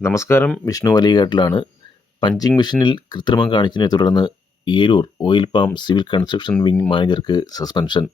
നമസ്കാരം വിഷ്ണു വലിയകാട്ടിലാണ് പഞ്ചിങ് മെഷീനിൽ കൃത്രിമം കാണിച്ചതിനെ തുടർന്ന് Eroor oil palm civil construction wing മാനേജർക്ക് സസ്പെൻഷൻ.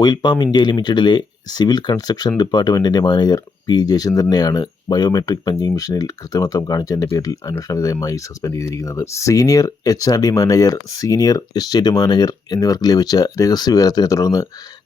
ഓയിൽ പാം ഇന്ത്യ ലിമിറ്റഡിലെ സിവിൽ കൺസ്ട്രക്ഷൻ ഡിപ്പാർട്ട്മെന്റിന്റെ മാനേജർ പി ജയചന്ദ്രനെയാണ് ബയോമെട്രിക് പഞ്ചിങ് മെഷീനിൽ കൃത്രിമത്വം കാണിച്ചതിന്റെ പേരിൽ അന്വേഷണ വിധേയമായി സസ്പെൻഡ് ചെയ്തിരിക്കുന്നത്. Senior H R D manager senior estate manager എന്നിവർക്ക് ലഭിച്ച രഹസ്യ വിവരത്തിനെ തുടർന്ന്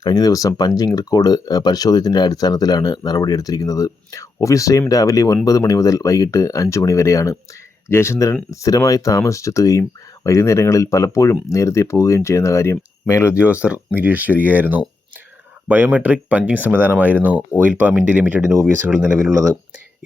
കഴിഞ്ഞ ദിവസം പഞ്ചിങ് റെക്കോർഡ് പരിശോധിച്ചതിന്റെ അടിസ്ഥാനത്തിലാണ് നടപടിയെടുത്തിരിക്കുന്നത്. ഓഫീസ് ടൈം രാവിലെ ഒൻപത് മണി മുതൽ വൈകിട്ട് അഞ്ച് മണി വരെയാണ്. ജയചന്ദ്രൻ സ്ഥിരമായി താമസിച്ചെത്തുകയും വൈകുന്നേരങ്ങളിൽ പലപ്പോഴും നേരത്തെ പോവുകയും ചെയ്യുന്ന കാര്യം മേലുദ്യോഗസ്ഥർ നിരീക്ഷിച്ചു വരികയായിരുന്നു. ബയോമെട്രിക് പഞ്ചിങ് സംവിധാനമായിരുന്നു ഓയിൽ പാം ഇന്ത്യ ലിമിറ്റഡിന്റെ ഓഫീസുകളിൽ നിലവിലുള്ളത്.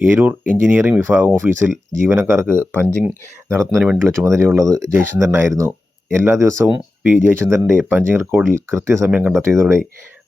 ഏരൂർ എഞ്ചിനീയറിംഗ് വിഭാഗം ഓഫീസിൽ ജീവനക്കാർക്ക് പഞ്ചിങ് നടത്തുന്നതിന് വേണ്ടിയുള്ള ചുമതലയുള്ളത് ജയചന്ദ്രനായിരുന്നു എല്ലാ ദിവസവും പി ജയചന്ദ്രന്റെ പഞ്ചിങ് റെക്കോർഡിൽ കൃത്യസമയം കണ്ടെത്തിയതോടെ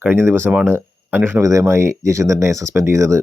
കഴിഞ്ഞ ദിവസമാണ് അന്വേഷണ വിധേയമായി ജയചന്ദ്രനെ സസ്പെൻഡ് ചെയ്തത്.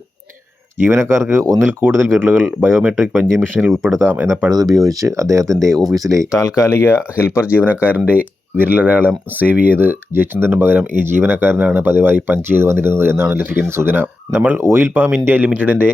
ജീവനക്കാർക്ക് ഒന്നിൽ കൂടുതൽ വിരലുകൾ ബയോമെട്രിക് പഞ്ചിങ് മെഷീനിൽ ഉൾപ്പെടുത്താം എന്ന പഴുതുപയോഗിച്ച് അദ്ദേഹത്തിന്റെ ഓഫീസിലെ താൽക്കാലിക ഹെൽപ്പർ ജീവനക്കാരന്റെ വിരലടയാളം സേവ് ചെയ്ത് ജയചന്ദ്രന് പകരം ഈ ജീവനക്കാരനാണ് പതിവായി പഞ്ച് ചെയ്ത് വന്നിരുന്നത് എന്നാണ് ലഭിക്കുന്ന സൂചന. നമ്മൾ ഓയിൽ പാം ഇന്ത്യ ലിമിറ്റഡിന്റെ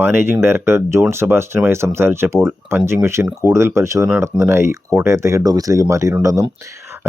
മാനേജിംഗ് ഡയറക്ടർ ജോൺ സെബാസ്റ്റ്യനുമായി സംസാരിച്ചപ്പോൾ പഞ്ചിങ് മെഷീൻ കൂടുതൽ പരിശോധന നടത്തുന്നതിനായി കോട്ടയത്തെ ഹെഡ് ഓഫീസിലേക്ക് മാറ്റിയിട്ടുണ്ടെന്നും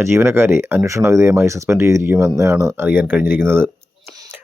ജീവനക്കാരെ അന്വേഷണ വിധേയമായി സസ്പെൻഡ് ചെയ്തിരിക്കുമെന്നാണ് അറിയാൻ കഴിഞ്ഞിരിക്കുന്നത്.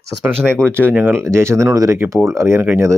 സസ്പെൻഷനെക്കുറിച്ച് ഞങ്ങൾ ജയചന്ദ്രനോട് തിരക്കിയപ്പോൾ അറിയാൻ കഴിഞ്ഞത്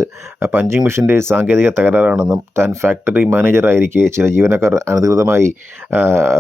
പഞ്ചിങ് മെഷീന്റെ സാങ്കേതിക തകരാറാണെന്നും താൻ ഫാക്ടറി മാനേജറായിരിക്കെ ചില ജീവനക്കാർ അനധികൃതമായി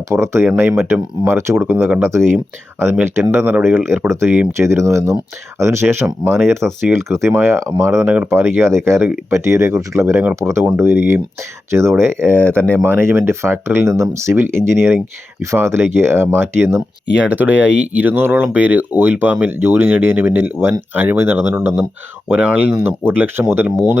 പുറത്ത് എണ്ണയും മറ്റും മറിച്ചു കൊടുക്കുന്നത് കണ്ടെത്തുകയും അതിന്മേൽ ടെൻഡർ നടപടികൾ ഏർപ്പെടുത്തുകയും ചെയ്തിരുന്നുവെന്നും അതിനുശേഷം മാനേജർ തസ്തികയിൽ കൃത്യമായ മാനദണ്ഡങ്ങൾ പാലിക്കാതെ കയറി പറ്റിയവരെക്കുറിച്ചുള്ള വിവരങ്ങൾ പുറത്തു കൊണ്ടുവരികയും ചെയ്തതോടെ തന്നെ മാനേജ്മെന്റ് ഫാക്ടറിയിൽ നിന്നും സിവിൽ എഞ്ചിനീയറിംഗ് വിഭാഗത്തിലേക്ക് മാറ്റിയെന്നും ഈ അടുത്തിടെയായി ഇരുന്നൂറോളം പേര് ഓയിൽ പാമിൽ ജോലി നേടിയതിന് പിന്നിൽ വൻ അഴിമതി നടന്നിട്ടുണ്ടെന്നും ഒരാളിൽ നിന്നും ഒരു ലക്ഷം മുതൽ മൂന്ന്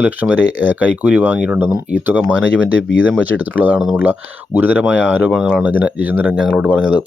ലക്ഷം വരെ കൈക്കൂലി വാങ്ങിയിട്ടുണ്ടെന്നും ഈ തുക മാനേജ്മെന്റ് വീതം വെച്ചെടുത്തിട്ടുള്ളതാണെന്നുമുള്ള ഗുരുതരമായ ആരോപണങ്ങളാണ് ജയചന്ദ്രൻ ഞങ്ങളോട് പറഞ്ഞത്.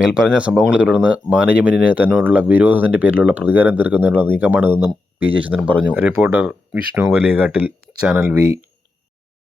മേൽപ്പറഞ്ഞ സംഭവങ്ങളെ തുടർന്ന് മാനേജ്മെന്റിന് തന്നോടുള്ള വിരോധത്തിന്റെ പേരിലുള്ള പ്രതികാരം തീർക്കുന്നതിനുള്ള നീക്കമാണിതെന്നും പി ജയചന്ദ്രൻ പറഞ്ഞു. Reporter Vishnu Valiyakattil channel V.